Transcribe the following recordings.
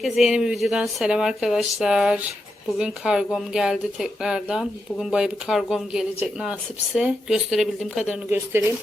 Herkese yeni bir videodan selam arkadaşlar. Bugün kargom geldi tekrardan. Bugün baya bir kargom gelecek nasipse. Gösterebildiğim kadarını göstereyim.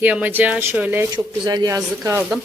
Yamaca şöyle çok güzel yazlık aldım.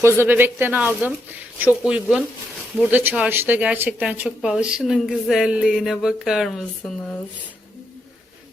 Koza bebekten aldım. Çok uygun. Burada çarşıda gerçekten çok pahalı. Şunun güzelliğine bakar mısınız?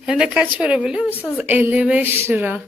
Hem de kaç para biliyor musunuz? 55 lira.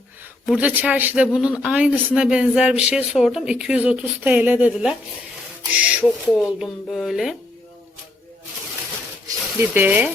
Burada çarşıda bunun aynısına benzer bir şey sordum. 230 TL dediler. Şok oldum böyle. Bir de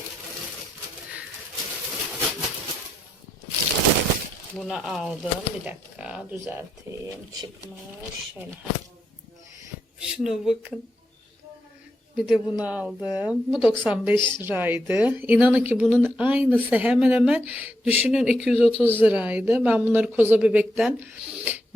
bunu aldım. Bir dakika düzelteyim. Çıkmış. Şuna bakın. Bir de bunu aldım. Bu 95 liraydı. İnanın ki bunun aynısı hemen hemen düşünün 230 liraydı. Ben bunları Koza Bebek'ten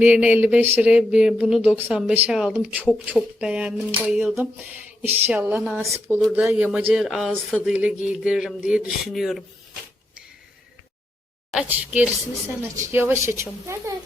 birini 55 liraya bir bunu 95'e aldım. Çok çok beğendim, bayıldım. İnşallah nasip olur da yamaca ağız tadıyla giydiririm diye düşünüyorum. Aç gerisini sen aç. Yavaş aç ama. Nereden?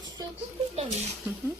Burada mı?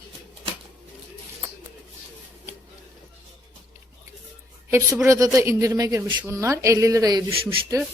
Hepsi burada da indirime girmiş bunlar. 50 liraya düşmüştü.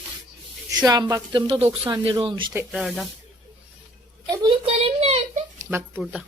Şu an baktığımda 90 lira olmuş tekrardan. E bunun kalemi nerede? Bak burada.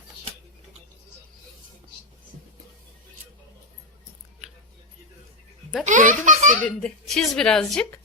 Silindi. Çiz birazcık.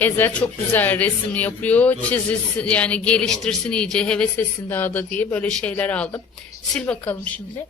Ezel çok güzel resim yapıyor. Çizilsin yani geliştirsin iyice heves etsin daha da diye böyle şeyler aldım. Sil bakalım şimdi.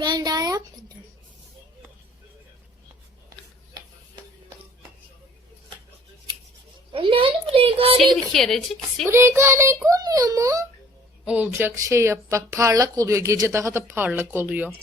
Ben daha yapmadım. Anne hani bu Sil bir kerecik sil. bu rengarenk olmuyor mu? Olacak şey yap. Bak parlak oluyor. Gece daha da parlak oluyor.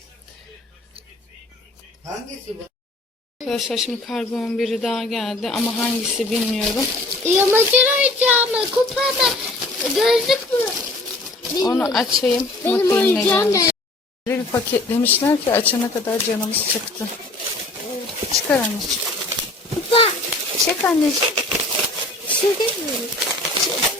Hangisi bu? Arkadaşlar şimdi kargomun biri daha geldi ama hangisi bilmiyorum. Yamacın oyuncağımı, kupada gözlük mü? Bilmiyorum. Onu açayım. Benim Bakayım ne oyuncağım gelmiş. Öyle bir paketlemişler ki açana kadar canımız çıktı. Çıkar anneciğim. Kupa. Çek anneciğim. Şey. Çek.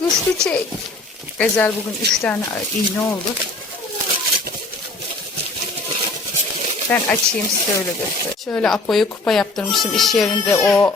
Güçlü çek. Ezel bugün üç tane iğne oldu. Ben açayım size öyle göstereyim. Şöyle Apo'ya kupa yaptırmıştım iş yerinde o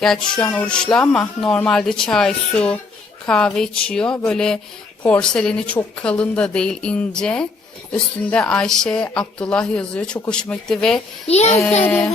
gerçi şu an oruçlu ama normalde çay, su, kahve içiyor. Böyle porseleni çok kalın da değil ince. Üstünde Ayşe Abdullah yazıyor. Çok hoşuma gitti ve Niye ee...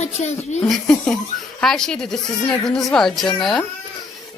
her şeyde de sizin adınız var canım.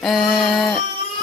Ee,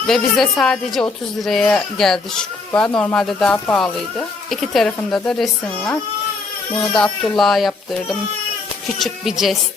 ve bize sadece 30 liraya geldi şu kupa. Normalde daha pahalıydı. İki tarafında da resim var. Bunu da Abdullah'a yaptırdım. Küçük bir jest.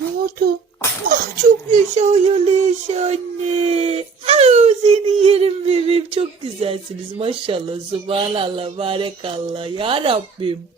Ne? Ah, çok yaşa hayırlı yaşa anne. Ah, seni yerim bebeğim. Çok güzelsiniz maşallah. Subhanallah, barekallah. Ya Rabbim.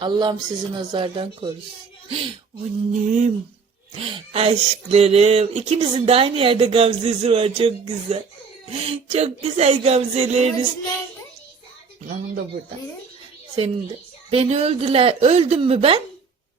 Allah'ım sizi nazardan korusun. Annem. Aşklarım. İkinizin de aynı yerde gamzesi var. Çok güzel. Çok güzel gamzeleriniz. Onun da burada. Senin de. Beni öldüler. Öldüm mü ben?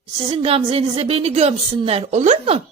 Sizin gamzenize beni gömsünler. Olur mu?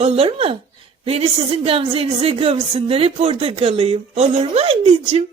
Olur mu? Beni sizin gamzenize gömsünler. Hep orada kalayım. Olur mu anneciğim?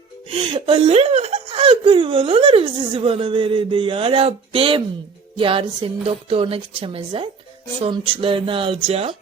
Olur mu? Ah, kurban olurum sizi bana verene ya Rabbim. Yarın senin doktoruna gideceğim Ezel. Sonuçlarını alacağım.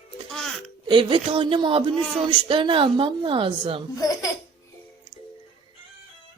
Evet annem abinin sonuçlarını almam lazım.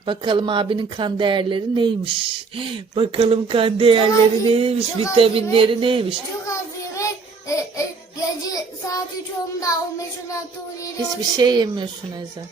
Bakalım abinin kan değerleri neymiş? Bakalım kan değerleri neymiş? Vitaminleri neymiş? Çok az yemek. E, e, gece saat 3 10'da 15 16 17 Hiçbir şey yemiyorsun Ezel.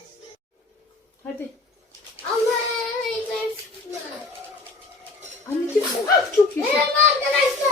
Hadi. Allah'a emanet Anneciğim çok güzel. Merhaba arkadaşlar.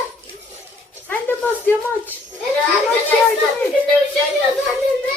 De bas yamaç. Merhaba arkadaşlar. Bugün de bir şey oynuyoruz annemle.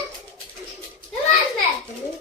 Değil mi anne?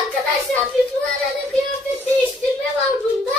Arkadaşlar biz bu arada kıyafet değiştirme var bunda.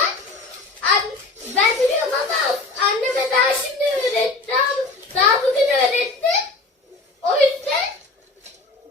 Ben biliyorum ama anneme daha şimdi öğretti. Daha, daha bugün öğretti. O yüzden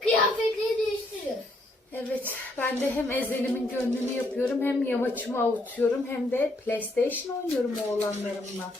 kıyafetleri değiştiriyoruz. Evet, ben de hem Ezel'imin gönlünü yapıyorum, hem yamaçımı avutuyorum, hem de PlayStation oynuyorum oğlanlarımla.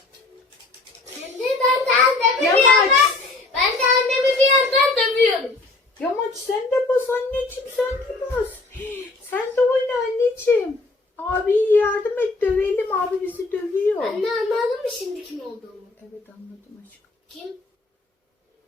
Anne ben de annemi Yamaç. bir yandan, ben de annemi bir yandan dövüyorum. Yamaç sen de bas anneciğim sen de bas. Sen de oyna anneciğim. Abi yardım et dövelim abi bizi dövüyor. Anne anladın mı şimdi kim olduğumu? Evet anladım aşkım. Kim?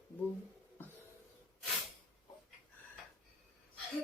Bu.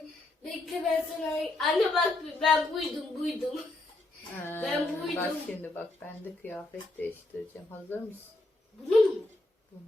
Bekle ben sana... Anne bak ben buydum buydum. Ben buydum. Bak şimdi bak ben de kıyafet değiştireceğim. Hazır mısın? Bunun mu? Bunu.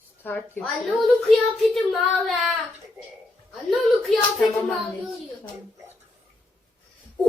Start. Anne onun kıyafeti mavi. ha. Anne onun kıyafeti Tamam mavi anneciğim. oluyor. Tamam. U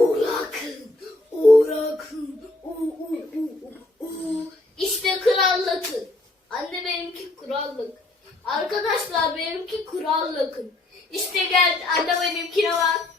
u u u. İşte krallıkın. Anne benimki krallık. Arkadaşlar benimki krallıkın. İşte geldi anne benimkine bak.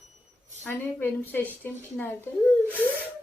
Hani benim seçtiğimki nerede?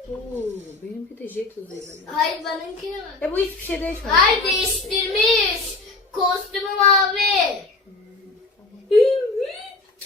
Oo, benimki de jet hızıyla. Hayır benimkine bak. E bu hiçbir şey değişmedi. Hayır değiştirmiş. Kostümü mavi.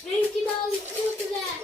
Benimki daha çok güzel.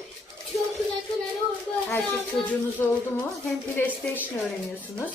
Çok güzel kral oldu. Erkek çocuğunuz oldu mu hem PlayStation öğreniyorsunuz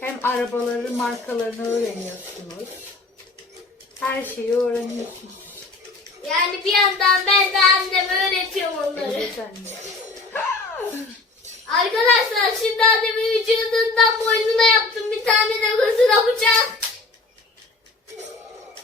hem arabaları markalarını öğreniyorsunuz. Her şeyi öğreniyorsunuz. Yani bir yandan ben de anneme öğretiyorum onları. Arkadaşlar şimdi annemin vücudundan boynuna yaptım bir tane de hızına bıçak.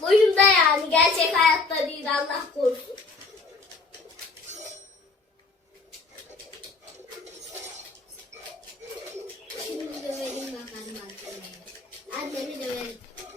Boynumda yani gerçek hayatta değil Allah korusun.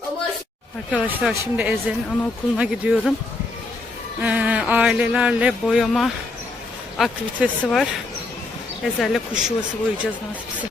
O Arkadaşlar şimdi Ezel'in anaokuluna gidiyorum. Ailelerle boyama aktivitesi var. Ezel'le kuş yuvası boyayacağız nasipse.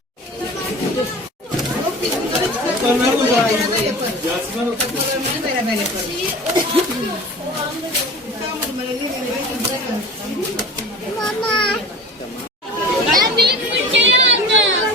Ben büyük bütçeyi aldım.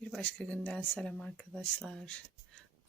Bir başka günden selam arkadaşlar.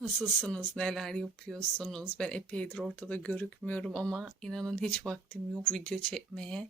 Nasılsınız? Neler yapıyorsunuz? Ben epeydir ortada görükmüyorum ama inanın hiç vaktim yok video çekmeye.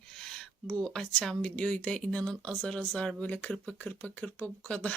Bu açacağım videoyu da inanın azar azar böyle kırpa kırpa kırpa bu kadar.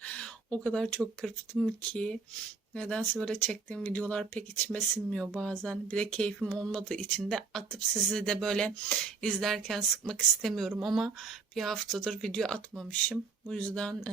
o kadar çok kırptım ki nedense böyle çektiğim videolar pek içime sinmiyor bazen. Bir de keyfim olmadığı için de atıp sizi de böyle izlerken sıkmak istemiyorum ama bir haftadır video atmamışım. Bu yüzden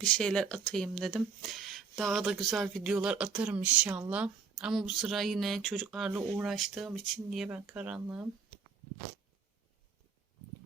bir şeyler atayım dedim. Daha da güzel videolar atarım inşallah. Ama bu sıra yine çocuklarla uğraştığım için niye ben karanlığım?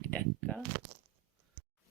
Bir dakika.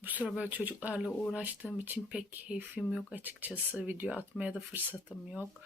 Bu sıra böyle çocuklarla uğraştığım için pek keyfim yok açıkçası. Video atmaya da fırsatım yok.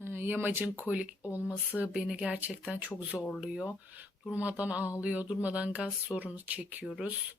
Ee, Yamacın kolik olması beni gerçekten çok zorluyor. Durmadan ağlıyor, durmadan gaz sorunu çekiyoruz.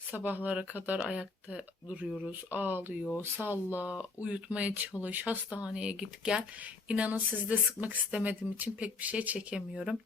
Sabahlara kadar ayakta duruyoruz, ağlıyor, salla, uyutmaya çalış, hastaneye git gel. İnanın sizi de sıkmak istemediğim için pek bir şey çekemiyorum.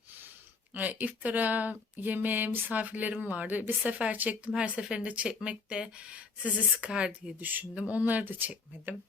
E, İftara yemeğe misafirlerim vardı. Bir sefer çektim. Her seferinde çekmek de sizi sıkar diye düşündüm. Onları da çekmedim.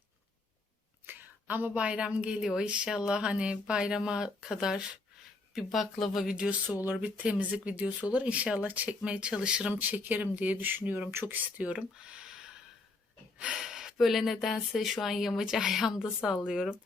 Ama bayram geliyor. İnşallah hani bayrama kadar bir baklava videosu olur, bir temizlik videosu olur. İnşallah çekmeye çalışırım, çekerim diye düşünüyorum. Çok istiyorum. Böyle nedense şu an yamacı ayağımda sallıyorum.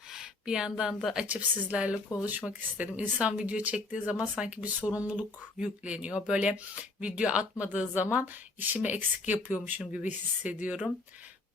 Bir yandan da açıp sizlerle konuşmak istedim. İnsan video çektiği zaman sanki bir sorumluluk yükleniyor. Böyle video atmadığı zaman işimi eksik yapıyormuşum gibi hissediyorum.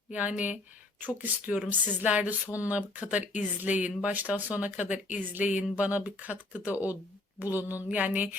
Yani çok istiyorum sizler de sonuna kadar izleyin. Baştan sona kadar izleyin. Bana bir katkıda o bulunun. Yani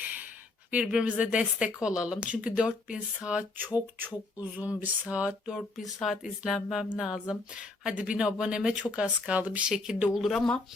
birbirimize destek olalım. Çünkü 4000 saat çok çok uzun bir saat. 4000 saat izlenmem lazım. Hadi bin aboneme çok az kaldı. Bir şekilde olur ama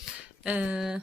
eee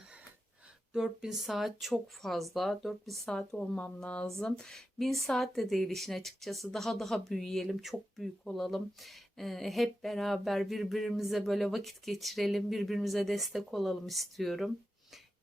4000 saat çok fazla. 4000 saat olmam lazım. 1000 saat de değil işin açıkçası. Daha daha büyüyelim. Çok büyük olalım. Ee, hep beraber birbirimize böyle vakit geçirelim. Birbirimize destek olalım istiyorum.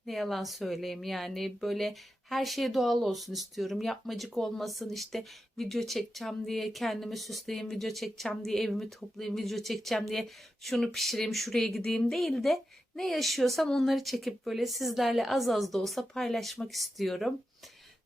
Ne yalan söyleyeyim yani böyle her şey doğal olsun istiyorum. Yapmacık olmasın işte video çekeceğim diye kendimi süsleyeyim, video çekeceğim diye evimi toplayayım, video çekeceğim diye şunu pişireyim, şuraya gideyim değil de ne yaşıyorsam onları çekip böyle sizlerle az az da olsa paylaşmak istiyorum.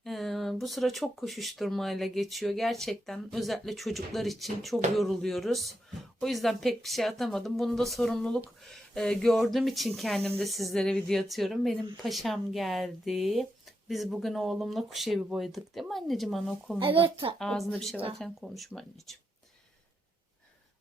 Ee, bu sıra çok koşuşturmayla geçiyor. Gerçekten özellikle çocuklar için çok yoruluyoruz. O yüzden pek bir şey atamadım. Bunu da sorumluluk e, gördüğüm için kendimde sizlere video atıyorum. Benim paşam geldi. Biz bugün oğlumla kuş evi boyadık değil mi anneciğim anaokulunda? Evet, Ağzında bir şey varken konuşma anneciğim.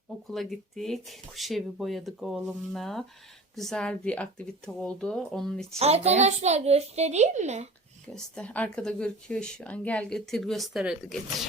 Okula gittik. Kuş evi boyadık oğlumla. Güzel bir aktivite oldu onun için. Arkadaşlar göstereyim mi? Göster. Arkada gözüküyor şu an. Gel getir göster hadi getir.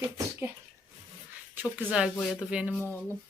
Getir gel. Çok güzel boyadı benim oğlum.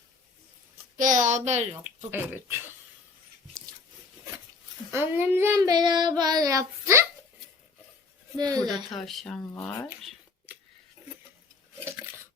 Beraber yaptık. Evet. Annemden beraber yaptık. Böyle. Burada tavşan var.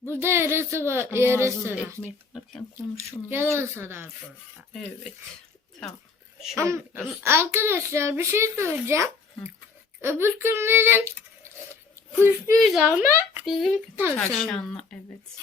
Burada yarası var. Ama yarası var. ekmek varken konuşulmuyor. Yarası var burada. Evet. Tamam. Şöyle Ama, arkadaşlar bir şey söyleyeceğim. Öbür günlerin kuşluydu ama bizim tavşan. Tavşanla evet.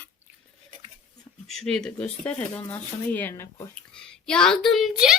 Tamam, şurayı da göster hadi ondan sonra yerine koy. Yardımcı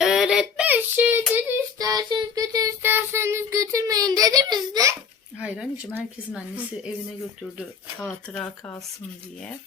öğretmen şey dedi isterseniz götür isterseniz götürmeyin dedi bizde. Hayır anneciğim herkesin annesi evine götürdü hatıra kalsın diye.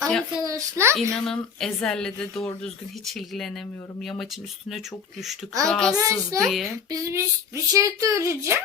Arkadaşlar İnanın Ezel'le de doğru düzgün hiç ilgilenemiyorum. Yamaçın üstüne çok düştük rahatsız Arkadaşlar diye. biz bir, bir şey söyleyeceğim.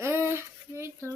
Ee, neydi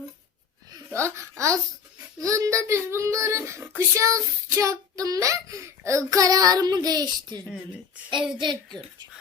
Aslında biz bunları kışa asacaktım ben. Ee, kararımı değiştirdim. Evet. Evde duracağım.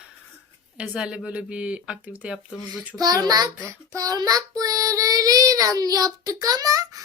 Ezel'le böyle bir aktivite yaptığımızda çok iyi Parmak oldu. parmak boyalarıyla yaptık ama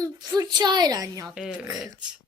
ı, fırçayla yaptık. Evet.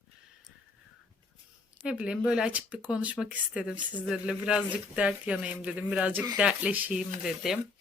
Ne bileyim böyle açık bir konuşmak istedim sizlerle. Birazcık dert yanayım dedim. Birazcık dertleşeyim dedim.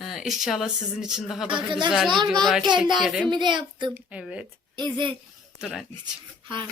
Ee, inşallah sizin için daha daha güzel Arkadaşlar videolar ben kendi çekerim. dersimi de yaptım. Evet. Evet. Dur anneciğim. Ha.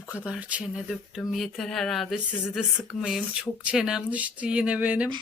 Bu kadar çene döktüm. Yeter herhalde. Sizi de sıkmayayım. Çok çenem düştü yine benim.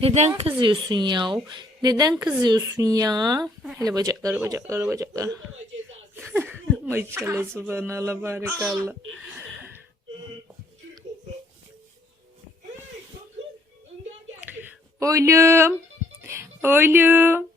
Neden kızıyorsun ya? Neden kızıyorsun ya? Hele bacakları bacakları bacakları. Maşallah subhanallah barakallah. Oğlum. Oğlum.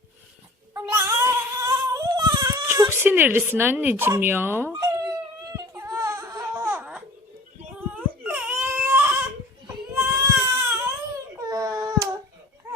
Çok sinirlisin anneciğim ya.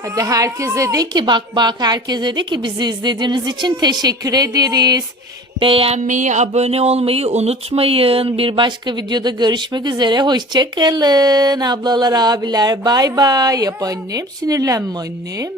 Hadi herkese de ki bak bak herkese de ki bizi izlediğiniz için teşekkür ederiz. Beğenmeyi, abone olmayı unutmayın. Bir başka videoda görüşmek üzere. Hoşçakalın. Ablalar, abiler bay bay. Yap annem. Sinirlenme annem.